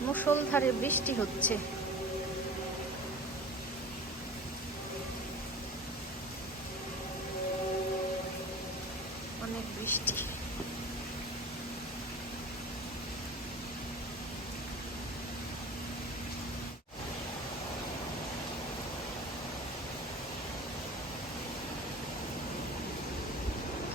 মুষলধারে বৃষ্টি হচ্ছে। অনেক বৃষ্টি।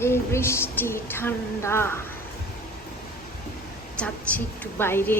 এই বৃষ্টি ঠান্ডা। যাচ্ছি একটু বাইরে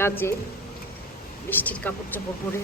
কাজে বৃষ্টির কাপড় চাপড় পরে।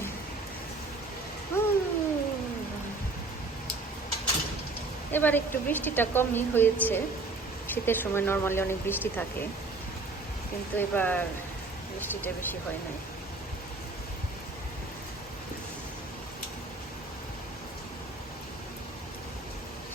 এবার একটু বৃষ্টিটা কমই হয়েছে। শীতের সময় নর্মালি অনেক বৃষ্টি থাকে, কিন্তু এবার বৃষ্টিটা বেশি হয় নাই।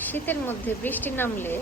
শীতের মধ্যে বৃষ্টি নামলে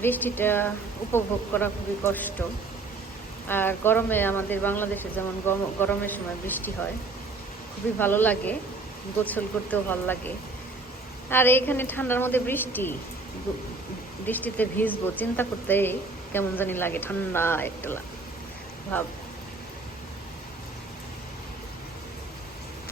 বৃষ্টিটা উপভোগ করা খুবই কষ্ট। আর গরমে আমাদের বাংলাদেশে যেমন গরম- গরমের সময় বৃষ্টি হয়, খুবই ভালো লাগে গোসল করতেও ভালো লাগে। আর এখানে ঠান্ডার মধ্যে বৃষ্টি বৃষ্টিতে ভিজবো, চিন্তা করতে কেমন জানি লাগে, ঠান্ডা একটা ভাব।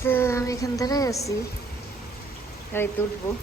তো আমি এখান দাঁড়ায় আছি গাড়িতে উঠবো।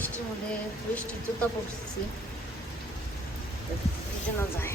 বৃষ্টির মধ্যে বৃষ্টির জুতা পড়ছি ভিজে যায়।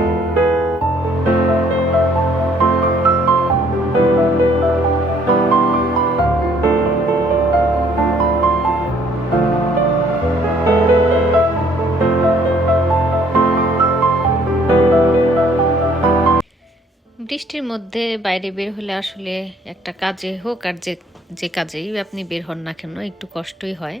বৃষ্টির মধ্যে বাইরে বের হলে আসলে একটা কাজে হোক আর যে যে কাজেই আপনি বের হন না কেন, একটু কষ্টই হয়।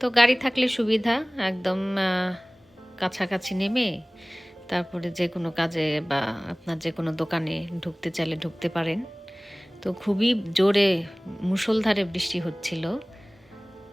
তো গাড়ি থাকলে সুবিধা, একদম কাছাকাছি নেমে তারপরে যে কোনো কাজে বা আপনার যে কোনো দোকানে ঢুকতে চাইলে ঢুকতে পারেন। তো খুবই জোরে মুষলধারে বৃষ্টি হচ্ছিল।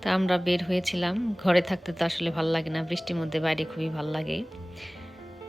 তা আমরা বের হয়েছিলাম। ঘরে থাকতে তো আসলে ভালো লাগে না, বৃষ্টির মধ্যে বাইরে খুবই ভালো লাগে।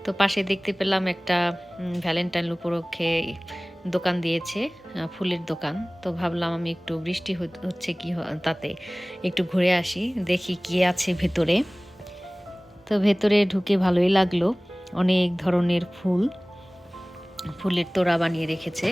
তো পাশে দেখতে পেলাম একটা ভ্যালেন্টাইন উপলক্ষে দোকান দিয়েছে ফুলের দোকান। তো ভাবলাম আমি একটু বৃষ্টি হচ্ছে কি তাতে একটু ঘুরে আসি, দেখি কি আছে ভেতরে। তো ভেতরে ঢুকে ভালোই লাগল, অনেক ধরনের ফুল, ফুলের তোড়া বানিয়ে রেখেছে।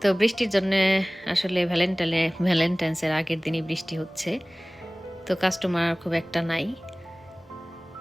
তো বৃষ্টির জন্য আসলে ভ্যালেন্টাইনে ভ্যালেন্টাইন্সের আগের দিনই বৃষ্টি হচ্ছে। তো কাস্টমার খুব একটা নাই।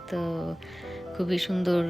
তো খুবই সুন্দর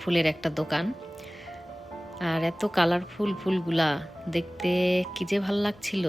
ফুলের একটা দোকান। আর এত কালারফুল ফুলগুলা দেখতে কি যে ভালো লাগছিল,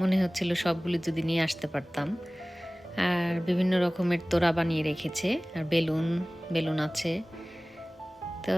মনে হচ্ছিল সবগুলো যদি নিয়ে আসতে পারতাম। আর বিভিন্ন রকমের তোড়া বানিয়ে রেখেছে, আর বেলুন বেলুন আছে। তো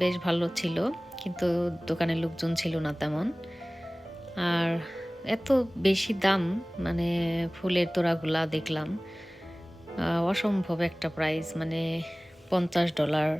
বেশ ভালো ছিল, কিন্তু দোকানের লোকজন ছিল না তেমন। আর এত বেশি দাম মানে ফুলের তোড়াগুলা দেখলাম অসম্ভব একটা প্রাইস মানে পঞ্চাশ ডলার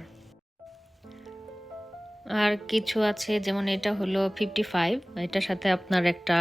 আর কিছু আছে, যেমন এটা হলো ফিফটি ফাইভ এটার সাথে আপনার একটা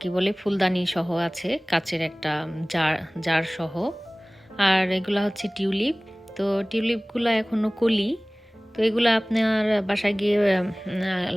কি বলে, ফুলদানি সহ আছে, কাচের একটা জার জার সহ। আর এগুলা হচ্ছে টিউলিপ, তো টিউলিপগুলো এখনও কলি, তো এগুলো আপনার বাসায় গিয়ে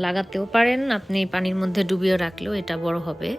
লাগাতেও পারেন, আপনি পানির মধ্যে ডুবিয়ে রাখলেও এটা বড় হবে।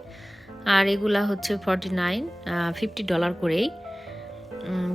আর এগুলা হচ্ছে ফর্টি নাইন ফিফটি ডলার করেই।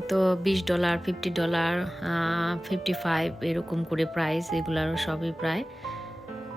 তো বিশ dollar fifty dollar fifty five এরকম করে প্রাইস এগুলার সবই প্রায়।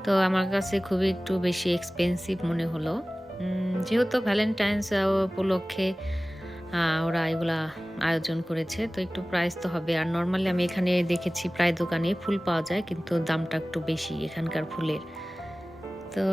তো আমার কাছে খুবই একটু বেশি এক্সপেন্সিভ মনে হলো। যেহেতু ভ্যালেন্টাইন্স উপলক্ষে ওরা এগুলা আয়োজন করেছে, তো একটু প্রাইস তো হবে। আর নর্মালি আমি এখানে দেখেছি প্রায় দোকানে ফুল পাওয়া যায়, কিন্তু দামটা একটু বেশি এখানকার ফুলের। তো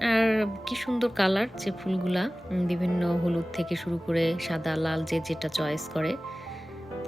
আর কি সুন্দর কালার যে ফুলগুলা বিভিন্ন হলুদ থেকে শুরু করে সাদা, লাল, যে যেটা চয়েস করে।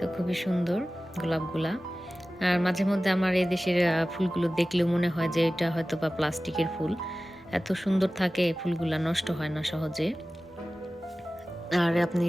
তো খুবই সুন্দর গোলাপগুলা। আর মাঝে মধ্যে আমার এই দেশের ফুলগুলো দেখলেও মনে হয় যে এটা হয়তো বা প্লাস্টিকের ফুল। এত সুন্দর থাকে ফুলগুলা, নষ্ট হয় না সহজে। আর আপনি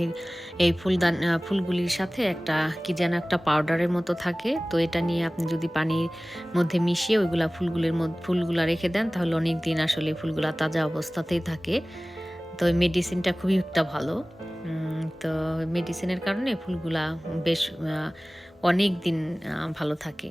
এই ফুলদান ফুলগুলির সাথে একটা কি যেন একটা পাউডারের মতো থাকে। তো এটা নিয়ে আপনি যদি পানির মধ্যে মিশিয়ে ওইগুলা ফুলগুলির মধ্যে ফুলগুলা রেখে দেন, তাহলে অনেক দিন আসলে ফুলগুলা তাজা অবস্থাতেই থাকে। তো মেডিসিনটা খুবই একটা ভালো। তো মেডিসিনের কারণে ফুলগুলা বেশ অনেক দিন ভালো থাকে।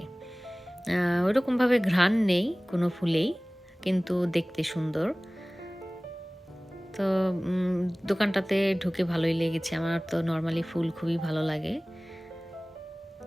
ওইরকমভাবে ঘ্রাণ নেই কোনো ফুলেই, কিন্তু দেখতে সুন্দর। তো দোকানটাতে ঢুকে ভালোই লেগেছে। আমার তো নর্মালি ফুল খুবই ভালো লাগে।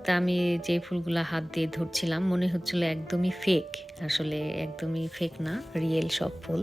তা আমি যে ফুলগুলো হাত দিয়ে ধরছিলাম, মনে হচ্ছিল একদমই ফেক আসলে একদমই ফেক না রিয়েল সব ফুল।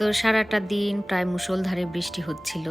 তো সারাটা দিন প্রায় মুষলধারে বৃষ্টি হচ্ছিল।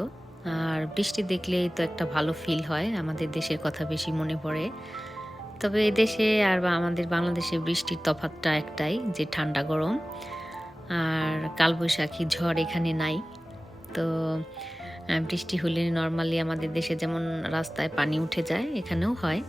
আর বৃষ্টি দেখলেই তো একটা ভালো ফিল হয়, আমাদের দেশের কথা বেশি মনে পড়ে। তবে দেশে আর বা আমাদের বাংলাদেশে বৃষ্টির তফাতটা একটাই, যে ঠান্ডা গরম। আর কালবৈশাখী ঝড় এখানে নাই। তো বৃষ্টি হলে নর্মালি আমাদের দেশে যেমন রাস্তায় পানি উঠে যায়, এখানেও হয়।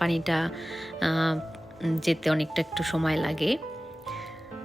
পানিটা যেতে অনেকটা একটু সময় লাগে।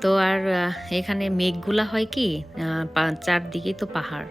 তো আর এখানে মেঘগুলা হয় কি চারদিকেই তো পাহাড়।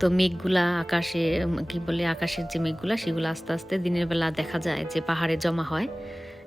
তো মেঘগুলা আকাশে কি বলে, আকাশের যে মেঘগুলা, সেগুলো আস্তে আস্তে দিনের বেলা দেখা যায় যে পাহাড়ে জমা হয়।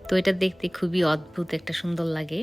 তো এটা দেখতে খুবই অদ্ভুত, একটা সুন্দর লাগে।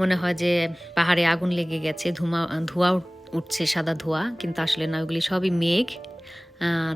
মনে হয় যে পাহাড়ে আগুন লেগে গেছে, ধুমা, ধোঁয়া উঠছে সাদা ধোঁয়া, কিন্তু আসলে না, ওগুলি সবই মেঘ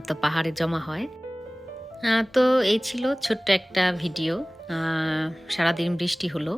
তো পাহাড়ে জমা হয়। তো এই ছিল ছোট্ট একটা ভিডিও। সারাদিন বৃষ্টি হলো।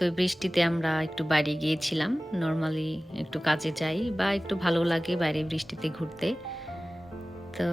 তো বৃষ্টিতে আমরা একটু বাইরে গিয়েছিলাম। নর্মালি একটু কাজে যাই বা একটু ভালো লাগে বাইরে বৃষ্টিতে ঘুরতে। তো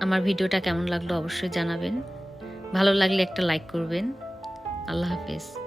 আমার ভিডিওটা কেমন লাগল অবশ্যই জানাবেন। ভালো লাগলে একটা লাইক করবেন। আল্লাহ হাফেজ।